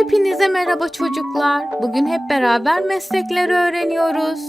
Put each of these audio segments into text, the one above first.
Hepinize merhaba çocuklar. Bugün hep beraber meslekleri öğreniyoruz.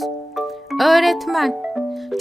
Öğretmen,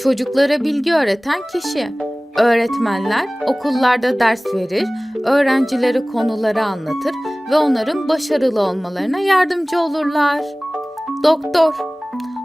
çocuklara bilgi öğreten kişi. Öğretmenler okullarda ders verir, öğrencilere konuları anlatır ve onların başarılı olmalarına yardımcı olurlar. Doktor,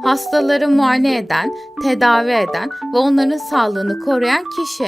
hastaları muayene eden, tedavi eden ve onların sağlığını koruyan kişi.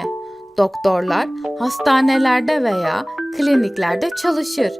Doktorlar hastanelerde veya kliniklerde çalışır.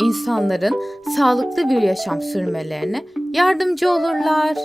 İnsanların sağlıklı bir yaşam sürmelerine yardımcı olurlar.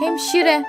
Hemşire,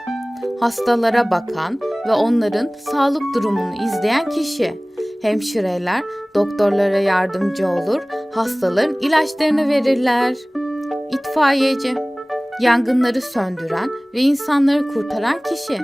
hastalara bakan ve onların sağlık durumunu izleyen kişi. Hemşireler doktorlara yardımcı olur, hastaların ilaçlarını verirler. İtfaiyeci, yangınları söndüren ve insanları kurtaran kişi.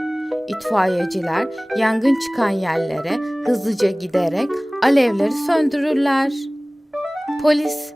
İtfaiyeciler yangın çıkan yerlere hızlıca giderek alevleri söndürürler. Polis,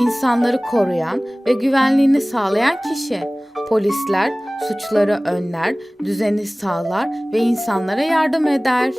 insanları koruyan ve güvenliğini sağlayan kişi. Polisler suçları önler, düzeni sağlar ve insanlara yardım eder.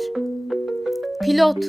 Pilot,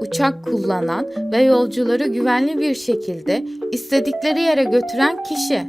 uçak kullanan ve yolcuları güvenli bir şekilde istedikleri yere götüren kişi.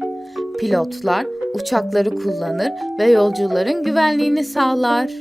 Pilotlar uçakları kullanır ve yolcuların güvenliğini sağlar.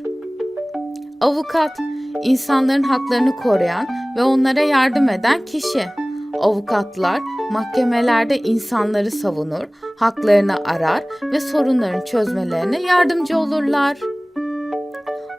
Avukat, insanların haklarını koruyan ve onlara yardım eden kişi. Avukatlar mahkemelerde insanları savunur, haklarını arar ve sorunların çözmelerine yardımcı olurlar.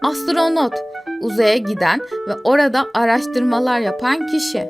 Astronot, uzaya giden ve orada araştırmalar yapan kişi.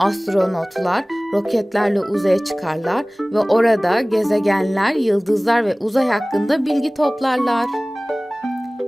Astronotlar roketlerle uzaya çıkarlar ve orada gezegenler, yıldızlar ve uzay hakkında bilgi toplarlar.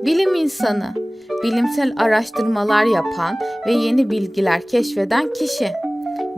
Bilim insanı, bilimsel araştırmalar yapan ve yeni bilgiler keşfeden kişi.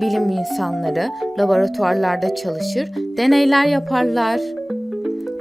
Bilim insanları laboratuvarlarda çalışır, deneyler yaparlar.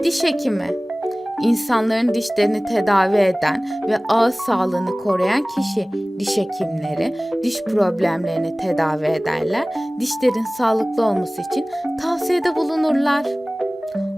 Diş hekimi, insanların dişlerini tedavi eden ve ağız sağlığını koruyan kişi. Diş hekimleri diş problemlerini tedavi ederler, dişlerin sağlıklı olması için tavsiyede bulunurlar.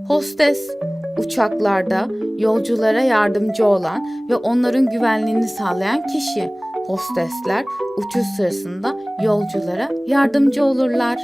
Hostes, uçaklarda yolculara yardımcı olan ve onların güvenliğini sağlayan kişi. Hostesler uçuş sırasında yolculara yardımcı olurlar.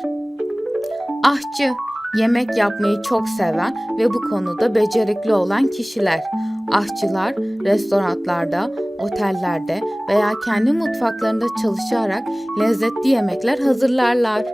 Aşçı, yemek yapmayı çok seven ve bu konuda becerikli olan kişiler. Aşçılar restoranlarda, otellerde veya kendi mutfaklarında çalışarak lezzetli yemekler hazırlarlar.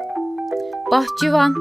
Bahçıvan,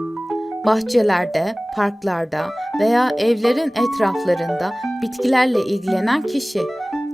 bahçelerde, parklarda veya evlerin etraflarında bitkilerle ilgilenen kişi.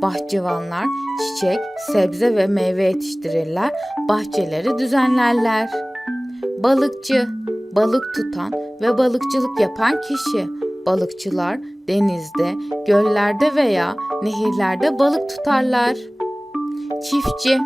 Bahçıvanlar çiçek, sebze ve meyve yetiştirirler, bahçeleri düzenlerler. Balıkçı, balık tutan ve balıkçılık yapan kişi. Balıkçılar denizde, göllerde veya nehirlerde balık tutarlar. Çiftçi,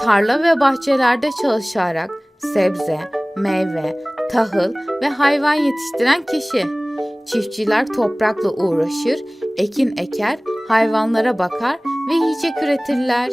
tarla ve bahçelerde çalışarak sebze, meyve, tahıl ve hayvan yetiştiren kişi. Çiftçiler toprakla uğraşır, ekin eker, hayvanlara bakar ve yiyecek üretirler.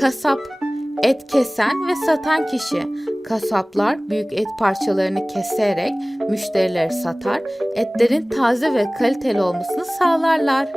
Kasap, et kesen ve satan kişi. Kasaplar büyük et parçalarını keserek müşterilere satar, etlerin taze ve kaliteli olmasını sağlarlar.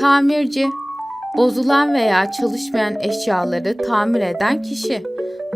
Tamirci, bozulan veya çalışmayan eşyaları tamir eden kişi.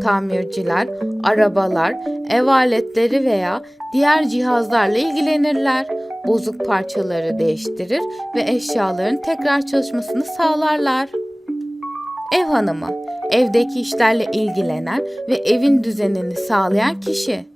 Tamirciler, arabalar, ev aletleri veya diğer cihazlarla ilgilenirler. Bozuk parçaları değiştirir ve eşyaların tekrar çalışmasını sağlarlar. Ev hanımı, evdeki işlerle ilgilenen ve evin düzenini sağlayan kişi.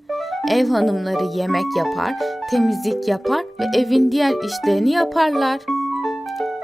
Ev hanımları yemek yapar, temizlik yapar ve evin diğer işlerini yaparlar.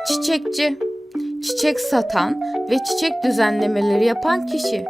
Çiçekçi, çiçek satan ve çiçek düzenlemeleri yapan kişi.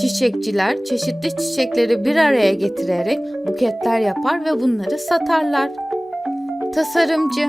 Çiçekçiler çeşitli çiçekleri bir araya getirerek buketler yapar ve bunları satarlar. Tasarımcı,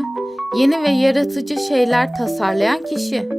yeni ve yaratıcı şeyler tasarlayan kişi.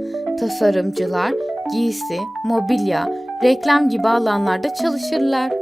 Tasarımcılar giysi, mobilya, reklam gibi alanlarda çalışırlar.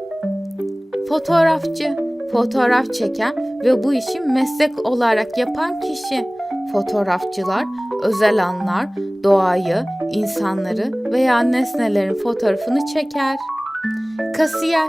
Fotoğrafçı, fotoğraf çeken ve bu işi meslek olarak yapan kişi. Fotoğrafçılar özel anlar, doğayı, insanları veya nesnelerin fotoğrafını çeker. Kasiyer,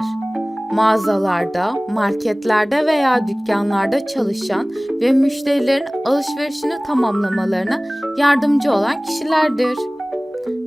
mağazalarda, marketlerde veya dükkanlarda çalışan ve müşterilerin alışverişini tamamlamalarına yardımcı olan kişilerdir.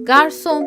Garson,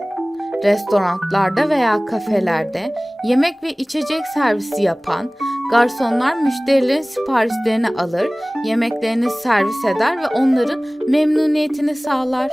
restoranlarda veya kafelerde yemek ve içecek servisi yapan, Garsonlar müşterilerin siparişlerini alır, yemeklerini servis eder ve onların memnuniyetini sağlar.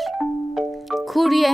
Kurye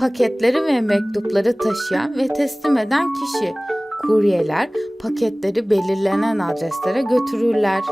paketleri ve mektupları taşıyan ve teslim eden kişi. Kuryeler paketleri belirlenen adreslere götürürler.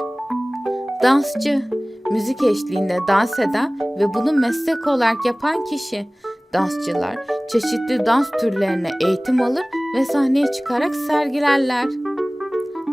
Dansçı müzik eşliğinde dans eden ve bunu meslek olarak yapan kişi. Dansçılar çeşitli dans türlerine eğitim alır ve sahneye çıkarak sergilerler.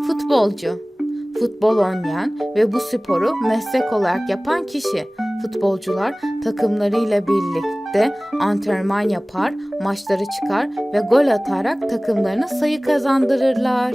Futbolcu futbol oynayan ve bu sporu meslek olarak yapan kişi. Futbolcular takımlarıyla birlikte antrenman yapar, maçlara çıkar ve gol atarak takımlarına sayı kazandırırlar.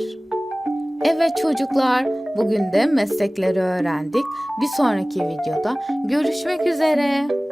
Evet çocuklar, bugün de meslekleri öğrendik. Bir sonraki videoda görüşmek üzere.